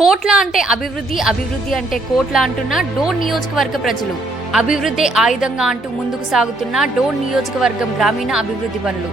కోట్ల అంటే అభివృద్ధి అభివృద్ధి అంటే కోట్ల అంటున్న డోన్ నియోజకవర్గ ప్రజలు. అభివృద్ధి ఆయుధంగా అంటూ ముందుకు సాగుతున్న డోన్ నియోజకవర్గం గ్రామీణ అభివృద్ధి పనులు.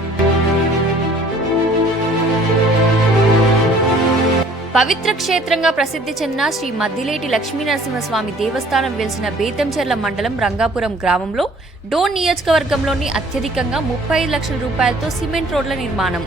పవిత్ర క్షేత్రంగా ప్రసిద్ధి చెందిన శ్రీ మద్దిలేటి లక్ష్మీ నరసింహస్వామి దేవస్థానం వెలిసిన బేతంచెర్ల మండలం రంగాపురం గ్రామంలో డోన్ నియోజకవర్గంలోని అత్యధికంగా ముప్పై లక్షల రూపాయలతో సిమెంట్ రోడ్ల నిర్మాణం.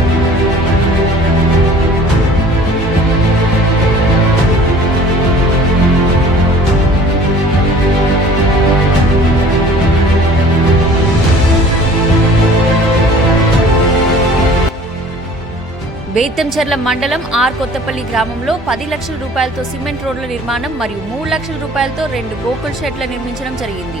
బేతంచెర్ల మండలం ఆర్ కొత్తపల్లి గ్రామంలో పది లక్షల రూపాయలతో సిమెంట్ రోడ్ల నిర్మాణం మరియు మూడు లక్షల రూపాయలతో రెండు గోకుల్ షెడ్ల నిర్మించడం జరిగింది.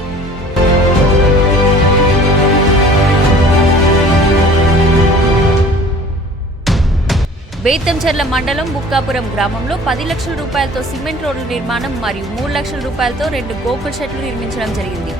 బేతంచెర్ల మండలం బుక్కాపురం గ్రామంలో పది లక్షల రూపాయలతో సిమెంట్ రోడ్ల నిర్మాణం మరియు మూడు లక్షల రూపాయలతో రెండు గోకుల్ షెడ్లు నిర్మించడం జరిగింది.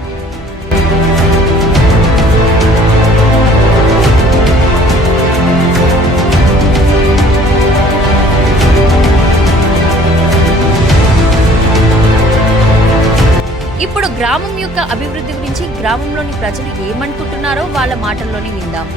గ్రామం యొక్క అభివృద్ధి గురించి గ్రామంలోని ప్రజలు ఏమనుకుంటున్నారో వాళ్ళ మాటల్లోనే విందాం.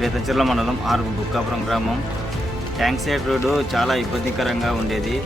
బేతంచెర్ల మండలం ఆరు బుక్కాపురం గ్రామం. ట్యాంక్ సైడ్ రోడ్డు చాలా ఇబ్బందికరంగా ఉండేది.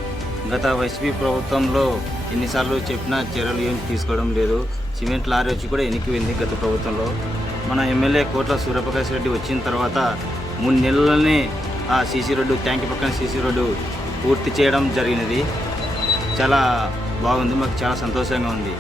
గత వైసీపీ ప్రభుత్వంలో ఎన్నిసార్లు చెప్పినా చర్యలు ఏం తీసుకోవడం లేదు. సిమెంట్ లారీ వచ్చి కూడా వెనక్కిపోయింది గత ప్రభుత్వంలో. మన ఎమ్మెల్యే కోట్ల సూర్యప్రకాష్ రెడ్డి వచ్చిన తర్వాత మూడు నెలలనే ఆ సీసీ రోడ్డు ట్యాంక్ పక్కన సీసీ రోడ్డు పూర్తి చేయడం జరిగినది. చాలా బాగుంది మాకు చాలా సంతోషంగా ఉంది.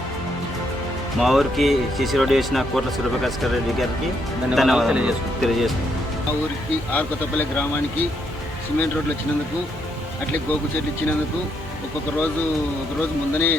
మా ఊరికి సీసీ రోడ్డు వేసిన కోట్ల సూర్యప్రకాష్ రెడ్డి గారికి ధన్యవాదాలు తెలియజేస్తున్నాం మా ఊరికి ఆరుకొత్తపల్లి గ్రామానికి సిమెంట్ రోడ్లు వచ్చినందుకు అట్లే గోకు చెట్లు ఇచ్చినందుకు ఒక్కొక్క రోజు ఒక రోజు ముందనే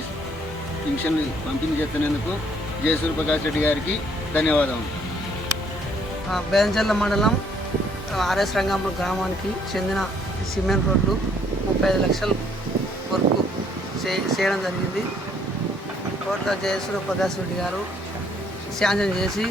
పింఛన్ పంపిణీ చేస్తున్నందుకు జయసూర్ ప్రకాష్ రెడ్డి గారికి ధన్యవాదాలు ఆ, బేదంచెర్ల మండలం ఆర్ఎస్ రంగాపురం గ్రామానికి చెందిన సిమెంట్ రోడ్లు ముప్పై ఐదు లక్షల వరకు చేయడం జరిగింది. కోట్ల జయేశ్వర ప్రకాశ్రెడ్డి గారు శాంతం చేసి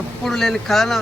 ఎప్పుడు లేని కళన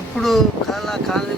ఎప్పుడు కళ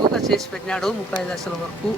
కూడా చేసి పెట్టినాడు ముప్పై లక్షల వరకు.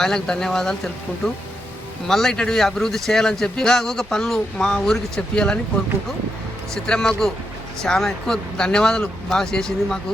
ఆయనకు ధన్యవాదాలు తెలుపుకుంటూ మళ్ళీ ఇటువంటి అభివృద్ధి చేయాలని చెప్పి ఇంకా ఒక పనులు మా ఊరికి చెప్పియాలని కోరుకుంటూ చిత్రమ్మకు చాలా ఎక్కువ ధన్యవాదాలు బాగా చేసింది మాకు.